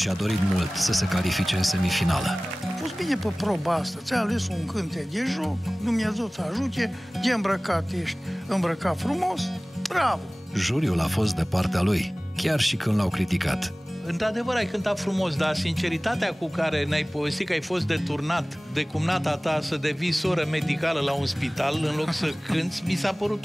și-a dorit mult să se califice în semifinală. A fost bine pe proba asta, ți-a ales un cântec de joc, Dumnezeu să ajute, de îmbrăcat ești îmbrăcat frumos, bravo! Juriul a fost de partea lui, chiar și când l-au criticat. Într-adevăr, ai cântat frumos, dar sinceritatea cu care ne-ai povestit că ai fost deturnat de cumnata ta să devii soră medicală la un spital în loc să cânți, mi s-a părut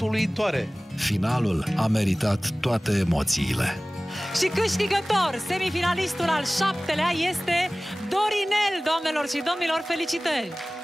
uluitoare. Finalul a meritat toate emoțiile. Și câștigător, semifinalistul al șaptelea este Dorinel, doamnelor și domnilor, felicitări!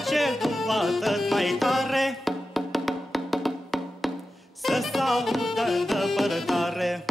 Face duvată mai tare. Să s-audă îndepărtare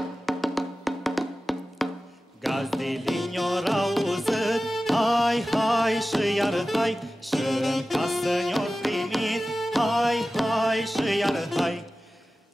Gazdii linior auzit Hai, hai și iar hai Și în casă ne-or primit Hai, hai și iar hai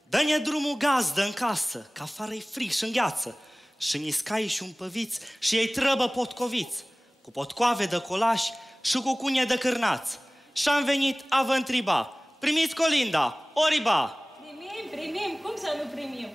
Dă-ne drumul gazdă în casă Că afară-i frig și îngheață. Și niscai și un păviț Și ei trăbă potcoviți. Cu potcoave de colași și cu cunie de cârnați Și-am venit a vă întriba Primiți colinda, oriba Primim, primim, cum să nu primim?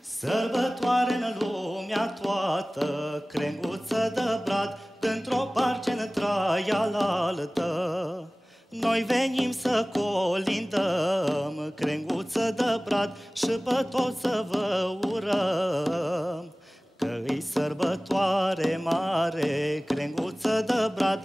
Sărbătoare în lumea toată, crenguță de brad, dintr-o parce în traia la altă. Noi venim să colindăm, crenguță de brad, și pe toți să vă urăm. Că-i sărbătoare mare, crenguță de brad,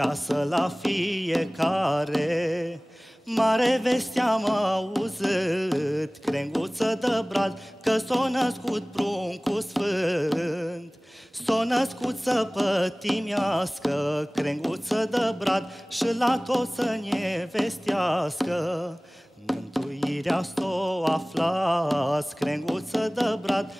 în casă la fiecare. Mare veste am auzit, crenguță de brad, că s-a născut pruncul sfânt. S-a născut să pătimească, crenguță de brad, și la tot să ne vestească. Mântuirea s-o aflați, crenguță de brad,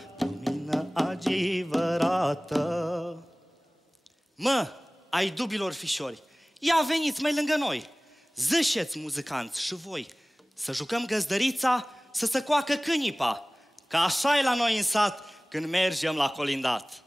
lumină agivărată. Mă, ai dubilor fișori, ia veniți mai lângă noi! Zâșeți, muzicanți, și voi, să jucăm găzdărița, să se coacă cânipa, că așa e la noi în sat când mergem la colindat.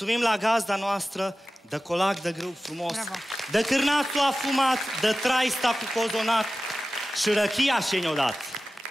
Mulțumim la gazda noastră de colac de grâu frumos, Bravo. de cârnațul afumat, de traista cu cozonat și răchia și ne-o dat.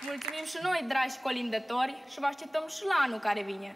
Mulțumim și noi, dragi colindători, și vă așteptăm și la anul care vine.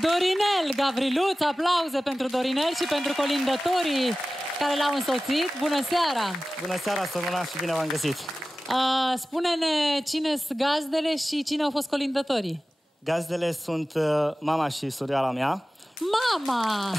Dorinel Gavriluț, aplauze pentru Dorinel și pentru colindătorii care l-au însoțit. Bună seara! Bună seara, Sămâna, și bine v-am găsit! Uh, spune-ne cine sunt gazdele și cine au fost colindătorii. Gazdele sunt uh, mama și surioara mea. Mama!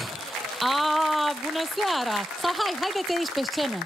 A, bună seara! Sau hai, haideți aici pe scenă.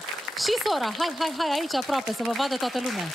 Și sora, hai, hai, hai aici aproape să vă vadă toată lumea.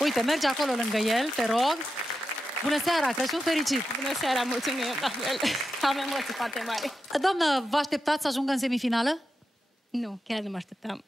Uite, merge acolo lângă el, te rog. Bună seara, Crăciun fericit! Bună seara, mulțumim, la fel. Am emoții foarte mari. Doamnă, vă așteptați să ajungă în semifinală? Nu, chiar nu mă așteptam.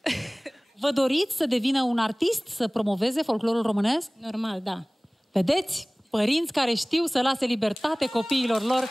Vă doriți să devină un artist, să promoveze folclorul românesc? Normal, da. Vedeți? Părinți care știu să lase libertate copiilor lor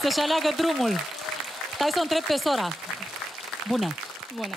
să-și aleagă drumul. Stai să o întreb pe sora. Bună. Bună.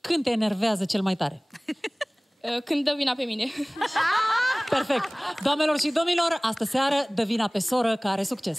Când te enervează cel mai tare? Uh, Când dă vina pe mine. Perfect. Doamnelor și domnilor, astă seară dă vina pe soră care are succes.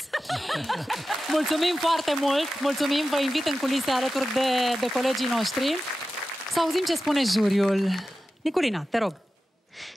Mulțumim foarte mult, mulțumim, vă invit în culise alături de, de colegii noștri. Să auzim ce spune juriul. Niculina, te rog.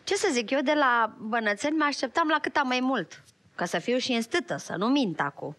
Ce să zic, eu de la bănățeni mă așteptam la câta mai mult. Ca să fiu și înstâtă, să nu mint acum.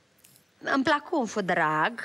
Îmi plac un fu drag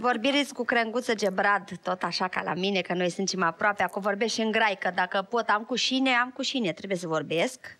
Vorbiți cu crenguță gebrad, tot așa ca la mine, că noi suntem aproape. Acum vorbesc și în grai, că dacă pot, am cu șine, am cu șine, trebuie să vorbesc.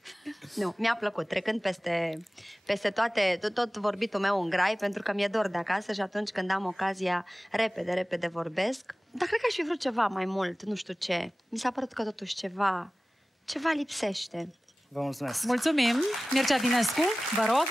Nu, mi-a plăcut, trecând peste, peste toate, tot, tot vorbitul meu în grai, pentru că mi-e dor de acasă și atunci când am ocazia, repede, repede vorbesc. Dar cred că aș fi vrut ceva mai mult, nu știu ce. Mi s-a părut că totuși ceva, ceva lipsește. Vă mulțumesc. Mulțumim. Mircea Dinescu, vă rog.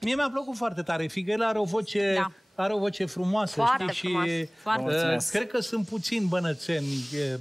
Mie mi-a plăcut foarte tare. Figel are o voce, Da. are o voce frumoasă, Foarte știi? frumoasă. Și Foarte. uh, Mulțumesc. cred că sunt puțini bănățeni, e,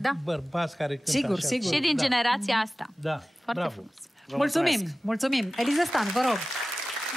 Da. bărbați care cântă Sigur, așa. sigur. Și din da. generația asta. Da, Foarte bravo. frumos. Vă mulțumim, mulțumesc. mulțumim. Eliza Stan, vă rog.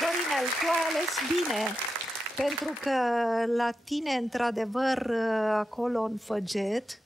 Dorinel, tu ai ales bine, pentru că la tine, într-adevăr, acolo în Făget,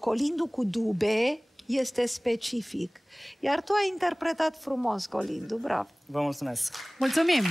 colindu cu dube este specific. Iar tu ai interpretat frumos colindu, bravo. Vă mulțumesc. Mulțumim.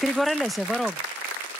Grigorelese, vă rog.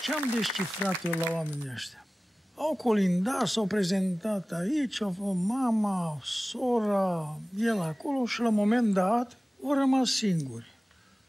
Ce am descifrat eu la oamenii ăștia? Au colindat, s-au prezentat aici, au fost mama, sora, el acolo și la un moment dat au rămas singuri.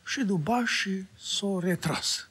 Și după și s-au retras.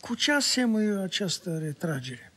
Cu ce asemănă această retragere?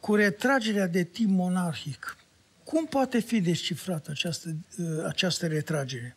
Cu retragerea de tip monarhic. Cum poate fi descifrată această, uh, această retragere?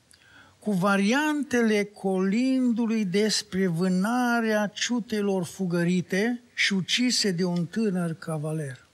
Cu variantele colindului despre vânarea ciutelor fugărite și ucise de un tânăr cavaler.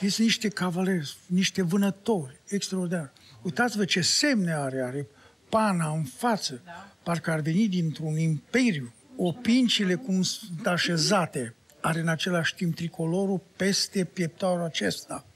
Este niște cavaleri, niște vânători extraordinari. Uitați-vă ce semne are, are pana în față, da. parcă ar veni dintr-un imperiu. Opincile cum sunt așezate, are în același timp tricolorul peste pieptarul acesta,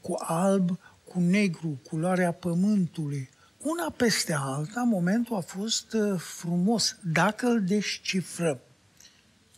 cu alb, cu negru, culoarea pământului. Una peste alta, momentul a fost uh, frumos, dacă îl descifrăm.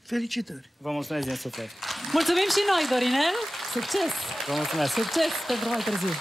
Felicitări! Vă mulțumesc din suflet. Mulțumim și noi, Dorinel. Succes! Vă mulțumesc. Succes pentru mai târziu.